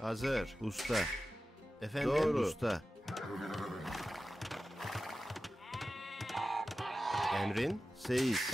Hazır. Usta. Efendim Doğru. usta. Emrin seyis.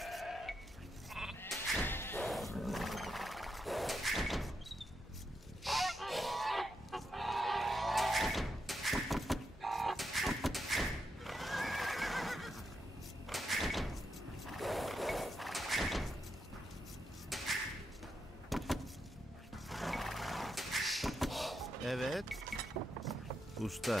Usta.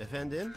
Efendim?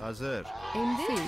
Hazır. Emrin.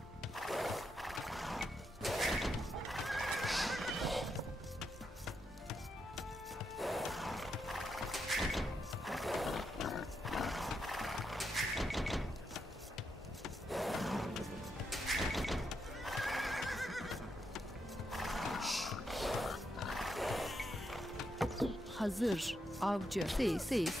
Hazır. Avcı. Seyis. Seyis.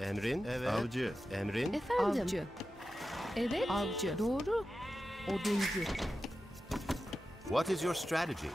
Emrin evet. avcı. Emrin Efendim. Avcı. Evet. Avcı. Doğru. Oduncu. What is your strategy?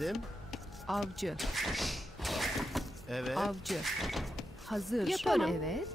Efendim? Avcı. Evet. Avcı. Hazır. Yaparım. Evet.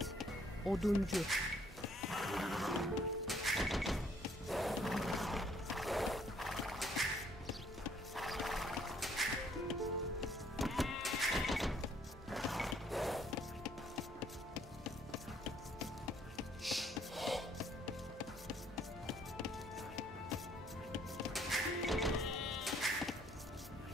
Oduncu.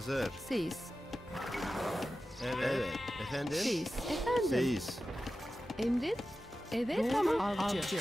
Hazır. Seyis. Evet. evet. Efendim? Seyis. Efendim. Seyis. Emrin. Evet tamam. Avcı.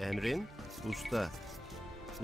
Emrin usta.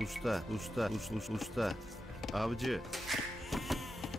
Usta, usta, us, us, usta. Avcı.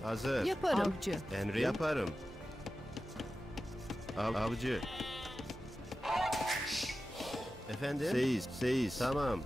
Hazır. Yaparım. Avcı. Emrin yaparım. Av, avcı. Efendim? Seyis, seyis. Tamam.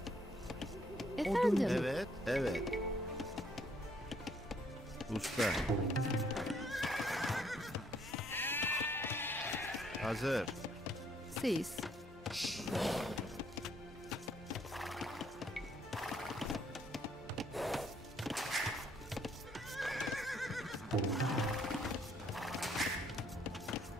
Efendim. Evet, evet. Usta. Hazır. Seyis.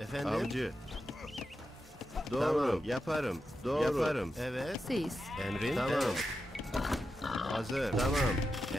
Efendim? Avcı. Doğru. Yaparım. Doğru. Yaparım. Evet. Seyis. Emrin. Tamam. Hazır. Tamam.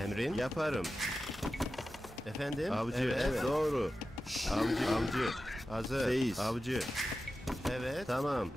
Emrin. Yaparım. Efendim? Avcı. Evet. Doğru. Avcı. Avcı. Hazır. Seyis. Avcı. Evet. Tamam.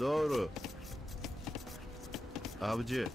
Doğru. Avcı.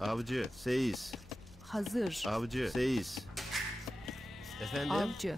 Avcı. Seyis. Hazır. Avcı. Seyis. Efendim? Avcı.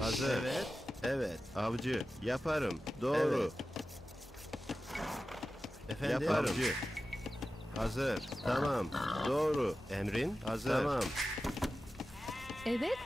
Hazır. Evet. Evet. Avcı. Yaparım. Doğru. Efendim? Yaparım. Avcı. Hazır. Tamam. Doğru. Emrin. Hazır. Tamam. Evet.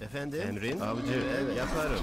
Efendim? Emrin. Avcı. Evet. Yaparım.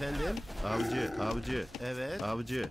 Efendim? Avcı. Avcı. Evet. Avcı.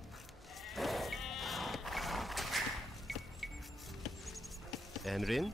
Emrin.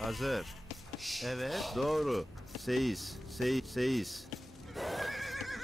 Hazır. Evet. Doğru. Seyis. Sey seyis.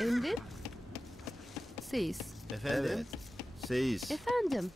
Emrin. Seyis. Efendim? Evet. Seyis. Efendim.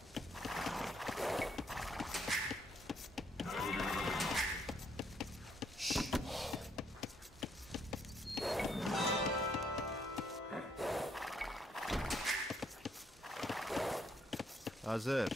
Hazır.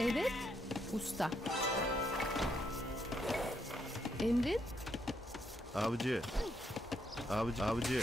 Evet, usta. Emrin? Avcı. Avcı, avcı.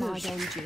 Hazır. Madenci.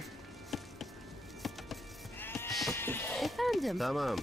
Efendim. Tamam.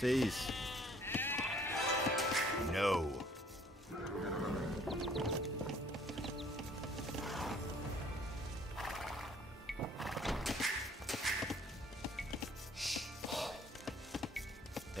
Seis. No.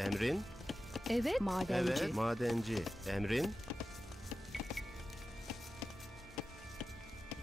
Emrin. Evet. Madenci. Evet. Madenci. Emrin.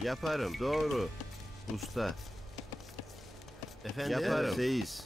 Yaparım. Doğru. Usta. Efendim? Yaparım. Seis.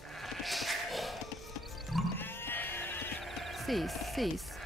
Seis. Seis.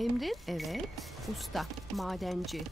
Emrin. Evet. Usta. Madenci.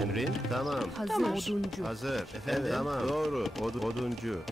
Emrin. Tamam. Hazır. Oduncu. Hazır. Efendim? Tamam. Doğru. Od- oduncu.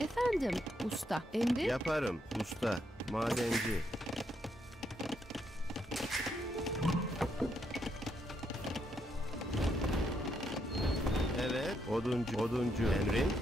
Efendim. Usta. Emrin. Yaparım. Usta. Madenci. Evet. Oduncu. Oduncu. Emrin.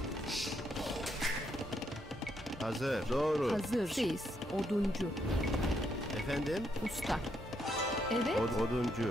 Hazır. Doğru. Hazır. Seis. Oduncu. Efendim? Usta. Evet. Od- oduncu.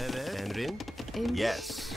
Evet. Emrin. Emrin. Yes.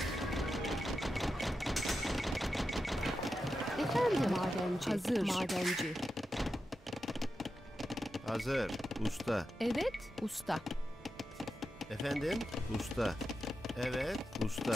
Efendim. Madenci. Hazır. Madenci. Hazır. Usta. Evet. Usta. Efendim? Usta. Evet. Usta.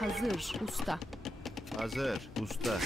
Hazır. Usta. Hazır. Usta.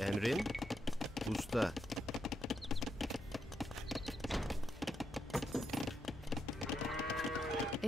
Emrin. Usta.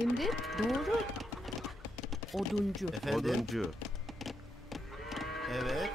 Emrin. Doğru. Oduncu. Efendim? Oduncu. Evet.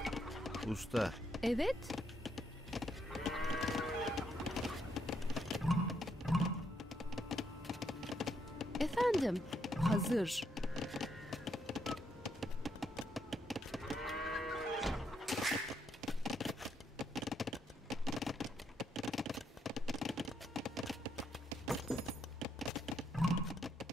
Usta. Evet. Efendim. Hazır.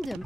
Efendim.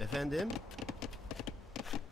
Efendim?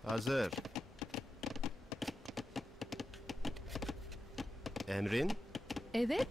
Hazır. Emrin. Evet.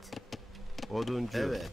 Oduncu. Evet.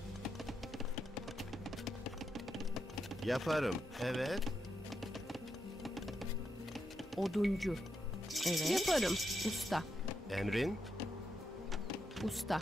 Yaparım. Evet. Oduncu. Evet. Yaparım. Usta. Emrin. Usta.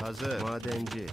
Hazır. Madenci.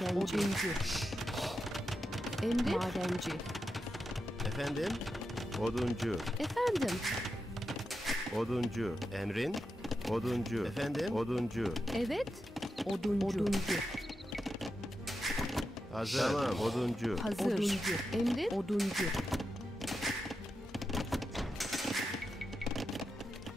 Madenci. Oduncu. Emrin. Madenci. Efendim? Oduncu. Efendim. Oduncu. Emrin? Oduncu. Efendim? Oduncu. Evet. Oduncu. Oduncu. Hazır. Tamam. Oduncu. Hazır. Oduncu. Emrin. Oduncu.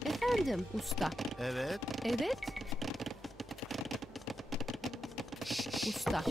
Efendim. Usta. Evet. Evet. Usta.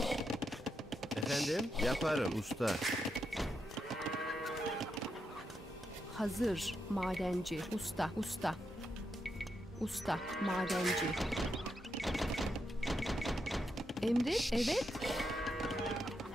Efendim? Yaparım usta. Hazır. Madenci. Usta. Usta. Usta. Madenci. Emrin. Evet.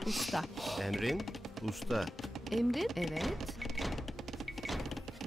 Usta. Emrin? Usta. Emrin. Evet.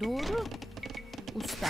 Doğru. Usta.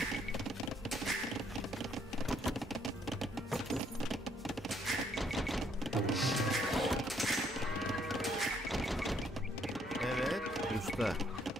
Usta.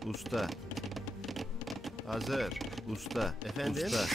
Usta. Hazır. Usta. Efendim? Usta.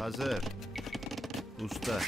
Hazır. Usta.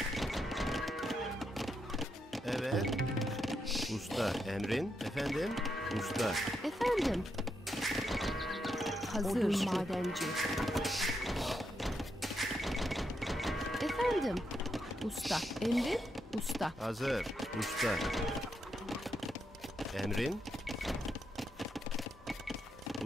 Evet. Usta. Emrin? Efendim? Usta. Efendim. Hazır madenci. Efendim. Usta. Emrin. Usta. Hazır. Usta. Emrin?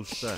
Usta.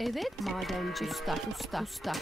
Evet. Madenci. Usta. Usta. Usta.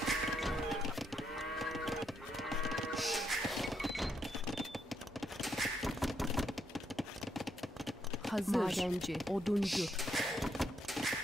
Hazır. Madenci. Oduncu.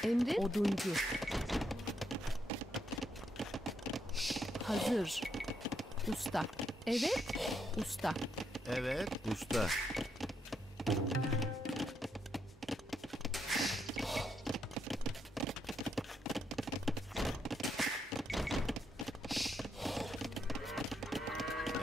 Emrin. Oduncu. Hazır. Usta. Evet. Usta. Evet. Usta.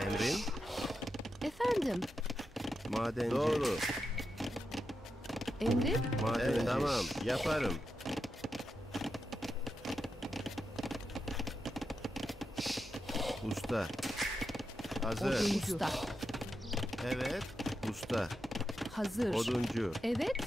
Emrin? Efendim. Madenci. Doğru. Emrin. Madenci. tamam. Yaparım. Usta. Hazır. Oduncu. Usta. Evet. Usta. Hazır. Oduncu. Evet.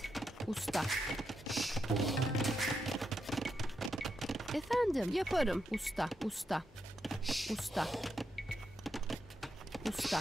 Usta. Efendim. Yaparım. Usta. Usta. Usta. Usta.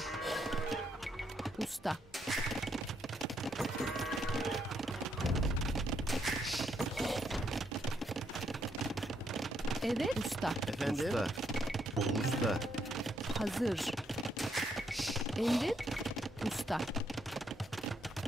Evet. Usta. Efendim? Usta. Usta. Hazır. Emrin. Usta.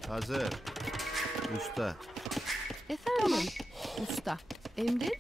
Hazır. Usta. Efendim. Usta. Emrin.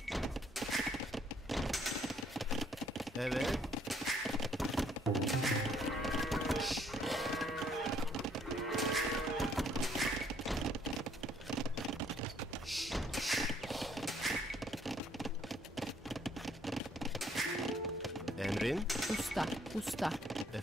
Evet.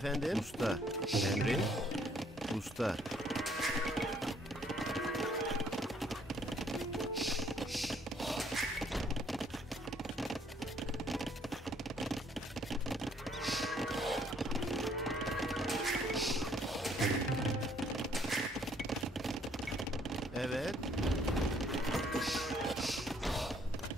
Efendim? Usta. Emrin? Usta. Evet.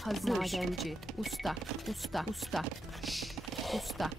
Hazır. Madenci. Usta. Usta. Usta. Usta.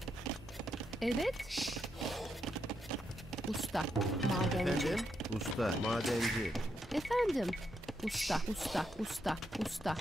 Evet. Usta. Madenci. Efendim? Usta. Madenci. Efendim. Usta. Usta. Usta. Usta.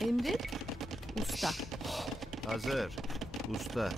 Emrin. Usta. Hazır. Usta.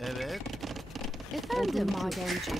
Evet. Efendim madenci.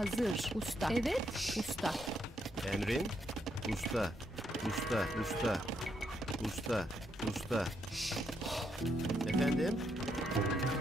Hazır. Usta. Evet. Usta. Emrin? Usta. Usta. Usta. Usta. Usta. Efendim?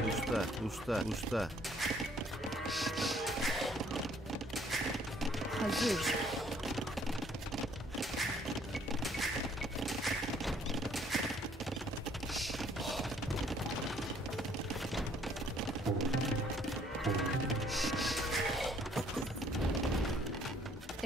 Usta. Usta. Usta. Hazır.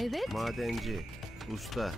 Evet. Madenci. Usta.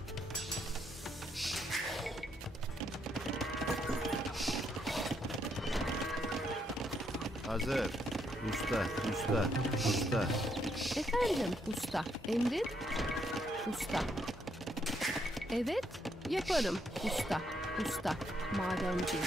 Hazır. Usta, usta, usta. Efendim usta. Emrin? Usta. Evet. Yaparım. Usta. Usta. Madenci.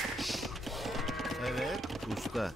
Evet, usta.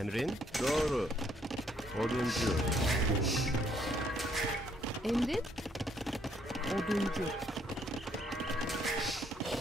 Emrin doğru. Oduncu. Emrin? Oduncu.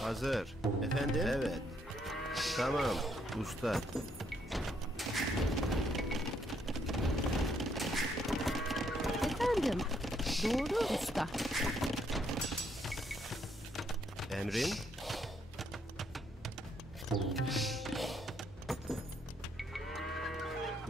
Hazır. Efendim? Evet. Tamam, usta. Efendim? Doğru usta. Emrin?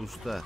Usta.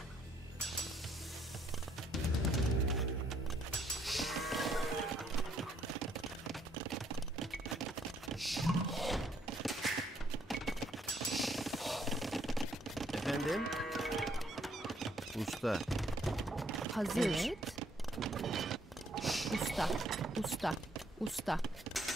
Usta.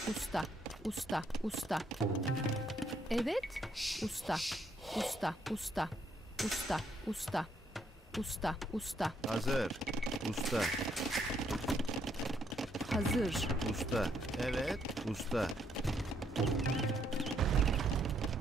Usta. Usta. Usta. Evet. Usta. Usta. Usta. Usta. Usta. Usta. Usta. Hazır. Usta. Hazır. Usta. Evet. Usta.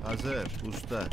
Hazır. Usta.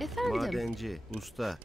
Efendim. Madenci. Usta.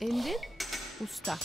Emrin. Usta.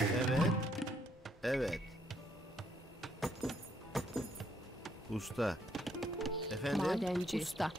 Evet. Evet. Usta. Efendim? Madenci. Usta.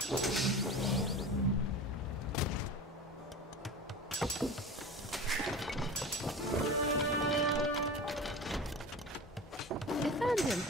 Efendim.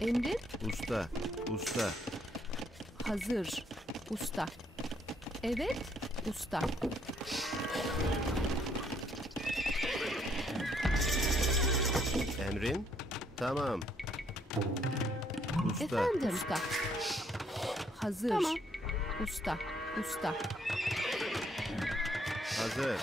Emrin. Usta. Usta. Hazır. Usta. Evet. Usta. Emrin? Tamam. Usta. Efendim. Usta. Hazır. Tamam. Usta. Usta. Hazır.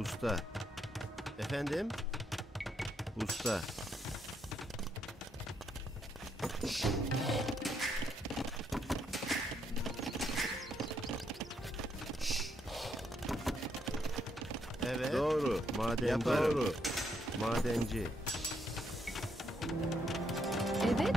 Usta. Efendim? Usta. Evet. Doğru. Maden doğru. Madenci. Evet.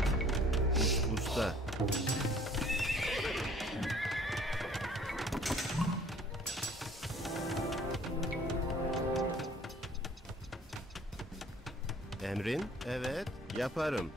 Usta. Emrin? Evet, yaparım.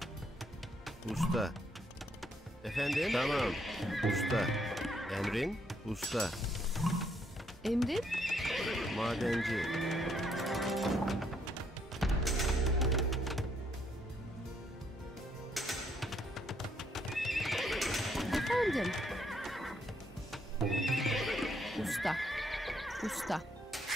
Usta. Efendim? Tamam. Usta. Emrin? Usta. Emrin. Madenci.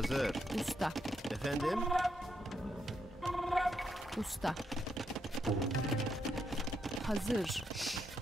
Hazır. Usta. Efendim? Usta. Hazır.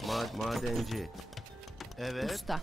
Ma- madenci. Evet. Usta.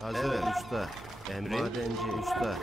Hazır. Usta. Emrin. Madenci. Usta.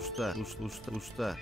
Evet. Madenci. Usta. Usta.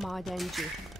Madenci.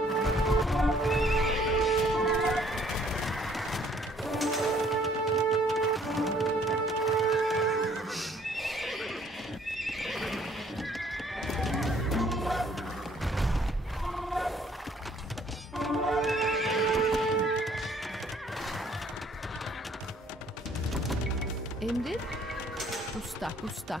Usta, usta.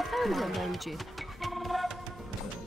Efendim? Madenci.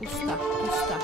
Usta, usta.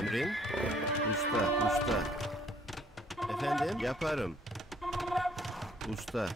Emrin? Usta, usta. Efendim? Yaparım. Usta.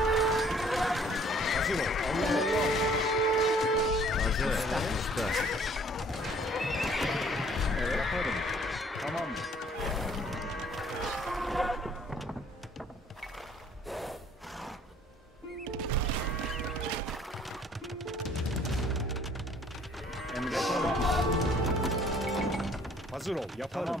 Yaparım.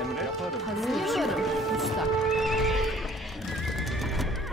Emre yaparım. Hazır yaparım. Usta.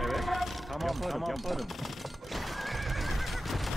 Evet. Tamam yaparım. Tamam. Yaparım.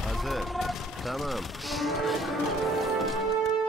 Hazır. Tamam.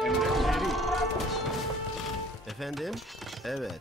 Emre ileri. Efendim? Evet.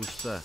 Usta.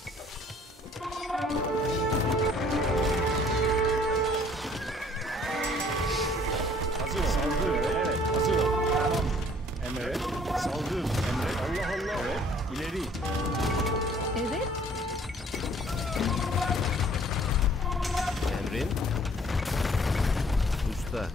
Usta.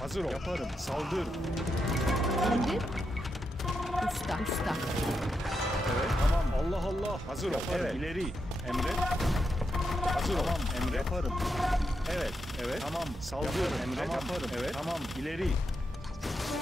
Hazır ol. Yaparım. Saldır. Emrin? Usta, usta. Evet. Tamam. Allah Allah. Hazır ol. Evet. İleri. Emre. Hazır ol. Tamam. Emre. Yaparım. Evet. Evet. Tamam. Saldır. Emre. Tamam. Yaparım. Evet. Tamam. İleri.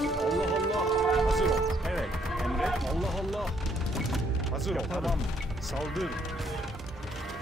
Allah Allah. Hazır ol. Evet. Emre. Allah Allah. Hazır ol. Tamam. Saldır.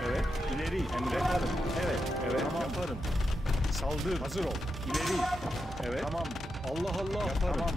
Evet. İleri. Emre. Yaparım. Evet. Evet. Tamam. Yaparım. Saldır. Hazır ol. İleri. Evet. Tamam. Allah Allah. Yaparım. Tamam.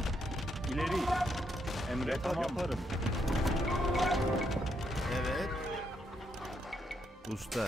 İleri. Emre. Tamam. Yaparım. Evet. Usta.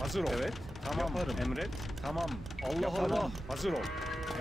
Hazır ol. Evet. Tamam. Yaparım. Emret. Tamam. Allah Allah. Hazır ol.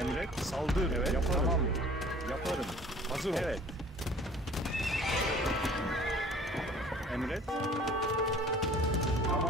Emret. Saldır. Evet. Yaparım. Tamam. Yaparım. Hazır ol. Evet. Emret.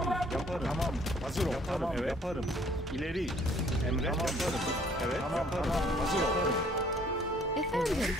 Tamam. Yaparım. Tamam. Hazır ol. Yaparım. Tamam. Evet. Yaparım. İleri. Emret. Tamam. Yaparım. Evet. Tamam. Yaparım. Hazır ol. Efendim?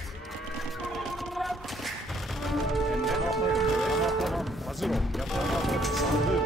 Emre yaparım. Evet. Tamam. Hazır ol. Yaparım. Yaparım. Saldır.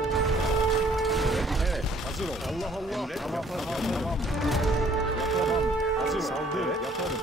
Evet. Evet. Hazır ol. Allah Allah. Emre. Tamam. Yaparım. Tamam. Yaparım. Hazır ol. Saldır. Evet. Yaparım.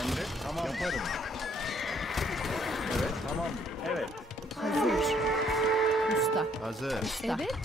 Emre. Tamam. Yaparım. Evet. Tamam. Hazır. Usta. Evet.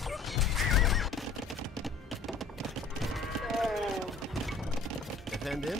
Efendim?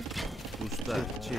Usta. Çi.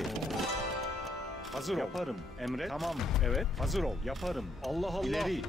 Hazır ol. Yaparım. Emre. Tamam. Evet. Hazır ol. Yaparım. Allah Allah. İleri.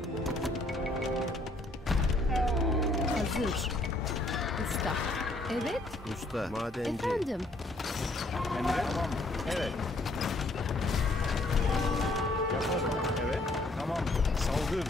Hazır. Usta. Evet. Usta. Madenci. Efendim? Emre. Tamam. Evet. Yaparım. Evet. Tamam. Saldır.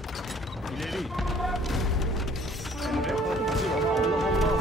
Emre yaparım. Hazır ol. Allah Allah.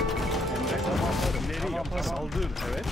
Emre tamam. Yaparım. İleri yapar. Saldır. Evet.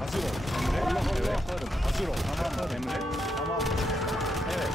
Hazır ol. Emre. Allah Allah. Yaparım. Hazır ol. Tamam. Emre. Tamam. Evet.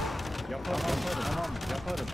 Yaparım. Yaparım. Tamam. Yaparım.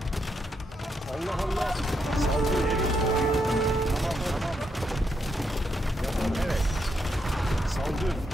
Allah Allah. Saldır. İleri. Tamam. Tamam. Yaparım. Evet. Saldır.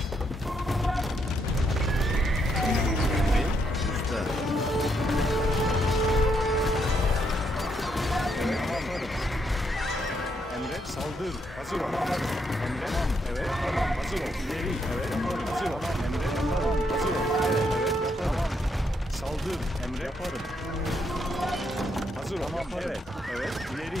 Hazır ol. Tamam. Evet. Evet. İleri.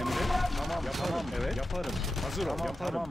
Emret. Tamam. Yaparım. Evet. Yaparım. Hazır ol. Yaparım.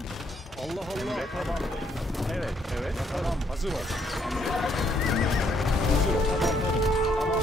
Allah Allah. Emret. Tamam. Evet. Evet. Tamam. Hazır ol. Emret. Hazır ol. Tamam. Tamam.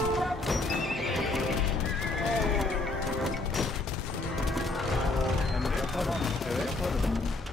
Emret. Tamam. Evet. Yaparım.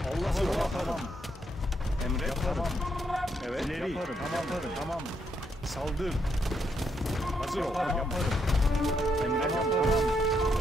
Allah Allah. Tamam. Emret. Tamam. Evet. İleri. Yaparım. Tamam. Yaparım. Tamam. Saldır. Hazır ol. Tamam. Yaparım. Emret. Tamam.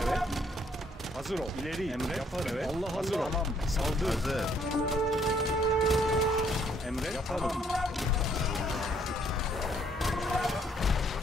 Evet. Hazır ol. İleri. Emret. Yaparım. Evet. Allah. Hazır ol. Tamam. Saldır. Hazır. Emret. Yaparım.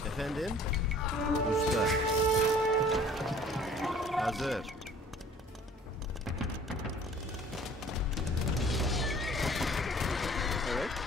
Efendim? Usta. Hazır.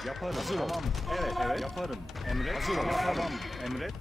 Yaparım. Hazır tamam. Evet. Evet. Yaparım. Emret. Hazır. Tamam. Emret.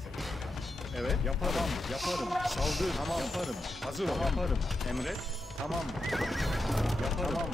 Evet. Yaparım. Yaparım. Saldır. Tamam. Yaparım. Hazır ol. Yaparım. Emret. Tamam. Yaparım. Tamam.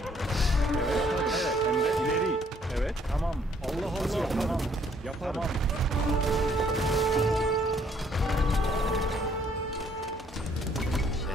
Evet. Yaparım. Evet. Emret. İleri. Evet. Tamam. Allah Allah. Hazır. Tamam. Yaparım. Tamam.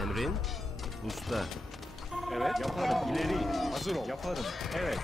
Emrin. Usta. Evet. Yaparım. İleri. Hazır ol. Yaparım. Evet.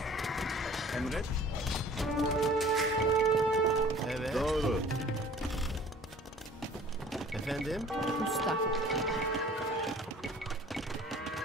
Emret. Usta.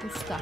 Usta.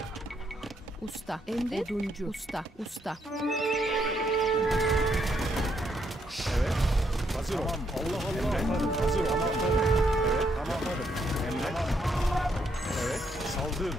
Usta. Emret. Oduncu. Usta. Usta. Evet. Hazır ol. Allah Allah. Yaparım. Hazır ol. Yaparım. Evet. Tamam. Yaparım. Emre. Tamam. Evet. Saldır.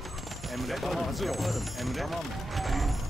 Emre. Tamam. Hazır ol. Emre. Tamam.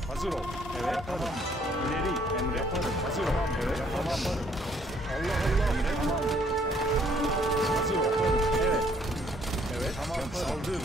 Hazır ol. Evet. Tamam. İleri. Emre. Yaparım. Hazır ol. Evet. Tamam. Allah Allah. Emre. Tamam. Hazır ol. Tamam. Saldır.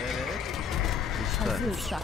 Evet. Usta. Hazır. Usta.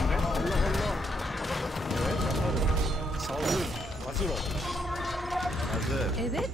Emre. Allah Allah. Evet. Yaparım. Saldır. Hazır ol. Hazır. Evet.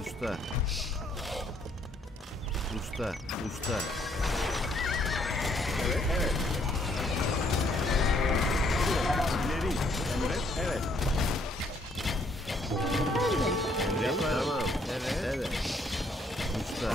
Usta. Usta. Usta. Evet, evet. İleri. Emre, evet. Yaparım. Tamam. Evet. Evet. Usta.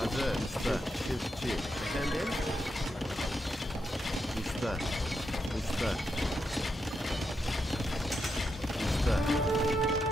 Hazır. Usta. Çiftçi. Efendim? Usta. Usta. Usta.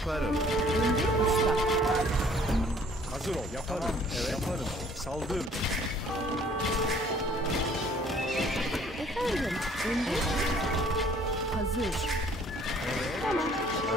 Yaparım. Hazır ol, yaparım. Evet, yaparım. Saldır. Efendim. Emret. Hazır. Tamam.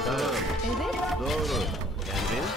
Tamam. Evet. Doğru. Emrin?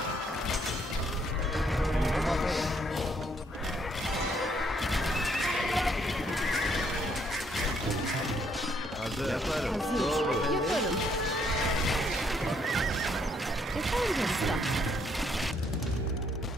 Hazır. Yaparım. Hazır. Doğru. Yaparım.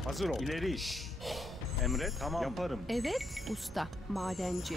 Hazır ol. İleri. Emret, tamam. Yaparım. Evet usta. Madenci.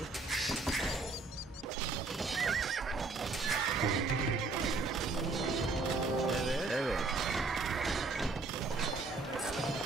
Evet. Evet.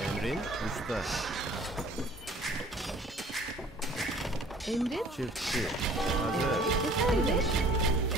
Emrin? Usta. Emret. Çiftçi. Hazır. Evet.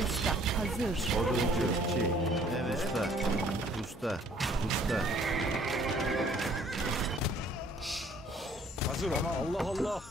Usta. Hazır. Oduncu. Çiftçi. Evet. Usta. Usta. Usta. Hazır ol. Allah Allah.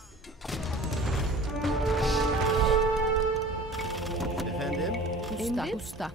Efendim? Usta. Usta.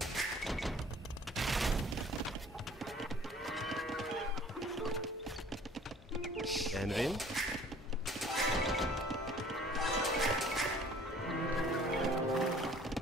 Emrin?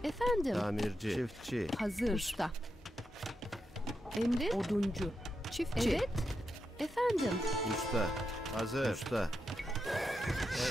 Efendim. Tamirci. Çiftçi. Hazır. Usta. Emret. Oduncu. Çiftçi. Evet. Efendim. Usta. Hazır. Usta.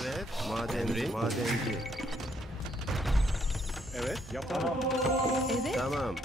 Evet. Madenci. Madenci. Evet, yaparım. Evet. Tamam.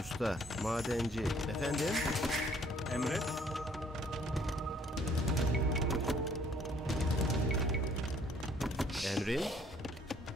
Usta. Madenci. Efendim? Emret. Emrin?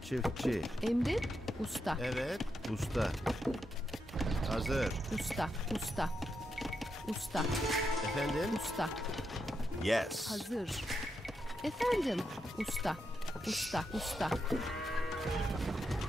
Çiftçi. Emrin. Usta. Evet. Usta. Hazır. Usta. Usta. Usta. Efendim? Usta. Yes. Hazır. Efendim. Usta. Usta. Usta.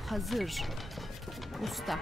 Hazır. Usta.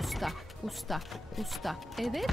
Usta. Usta. Usta. Evet.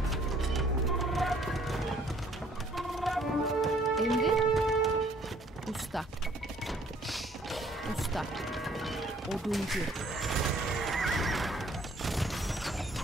Emrin. Usta. Usta. Oduncu.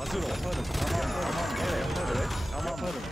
Hazır ol. Yaparım. Tamam. Tamam. Evet. Evet. Tamam. Yaparım.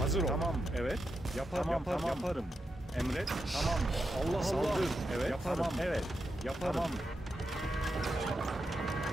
Hazır ol. Tamam. Evet. Yaparım. Tamam, yaparım. Yaparım. Emret. Tamam. Allah Saldır. Evet. Yaparım. Evet. Yaparım. Tamam.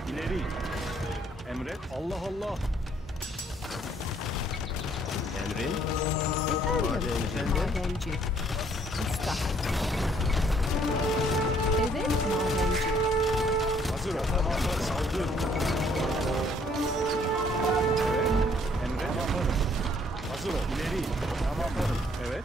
İleri. Emret. Allah Allah. Emrin? Madenci. Usta. Evet madenci. Hazır ol. Tamam. Saldır. Evet. Emret. Yaparım. Hazır ol. İleri. Tamam. Yaparım. Evet.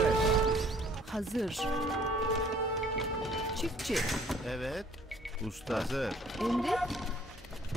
Evet. Hazır. Çiftçi. Evet. Usta. Hazır. Emrin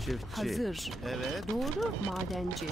Çiftçi. hazır. Evet. Doğru madenci.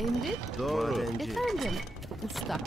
Emrin Doğru. Madenci. efendim. Usta.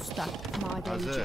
Usta madenci. Hazır.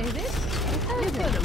Evet efendim. Yaparım.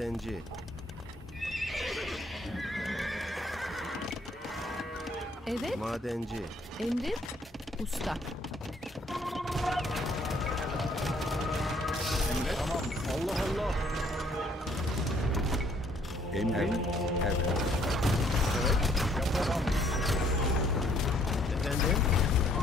Madenci. Evet Madenci. Emrin usta. Emret. Tamam. Allah Allah. Emrin. Evet. Evet. Yaparım. Efendim?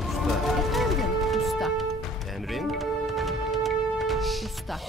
Usta. Efendim usta. Emrin? Usta.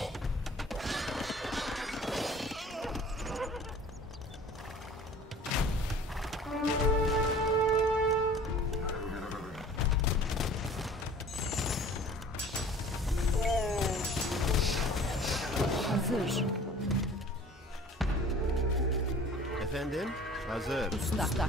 Efendim? Hazır. Usta. Usta.